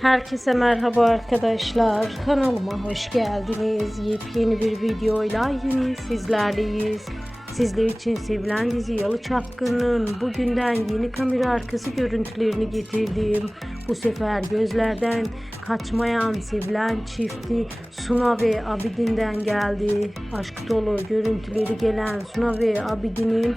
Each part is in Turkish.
Herkese merhaba arkadaşlar. Kanalıma hoş geldiniz. Yepyeni bir videoyla yine sizlerleyiz. Sizler için sevilen dizi Yalı Çapkın'ın bugünden yeni kamera arkası görüntülerini getirdim. Bu sefer gözlerden kaçmayan sevilen çifti Suna ve Abidin'den geldi. Aşk dolu görüntüleri gelen Suna ve Abidin'in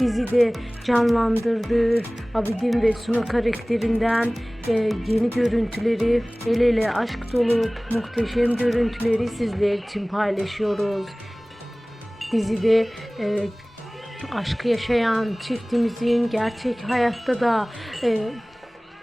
dizide canlandırdığı Abidin ve Suna karakterinden e, yeni görüntüleri, el ele aşk dolu muhteşem görüntüleri sizler için paylaşıyoruz. Dizide e, aşkı yaşayan çiftimizin gerçek hayatta da e,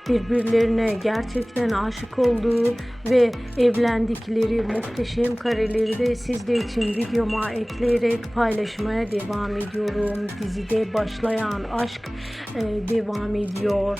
birbirlerine gerçekten aşık olduğu ve evlendikleri muhteşem kareleri de sizler için videoma ekleyerek paylaşmaya devam ediyorum. Dizide başlayan aşk e, devam ediyor.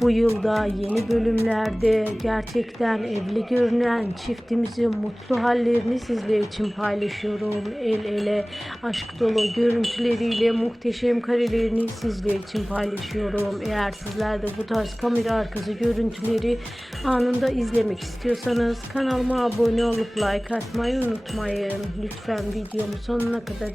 Bu yılda yeni bölümlerde gerçekten evli görünen çiftimizin mutlu hallerini sizler için paylaşıyorum. El ele aşk dolu görüntüleriyle muhteşem karelerini sizler için paylaşıyorum. Eğer sizler de bu tarz kamera arkası görüntüleri anında izlemek istiyorsanız kanalıma abone olup like atmayı unutmayın. Lütfen videomu sonuna kadar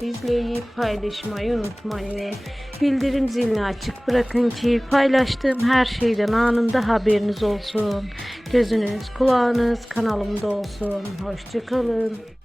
izleyip paylaşmayı unutmayın. Bildirim zilini açık bırakın ki paylaştığım her şeyden anında haberiniz olsun. Gözünüz, kulağınız kanalımda olsun. Hoşçakalın.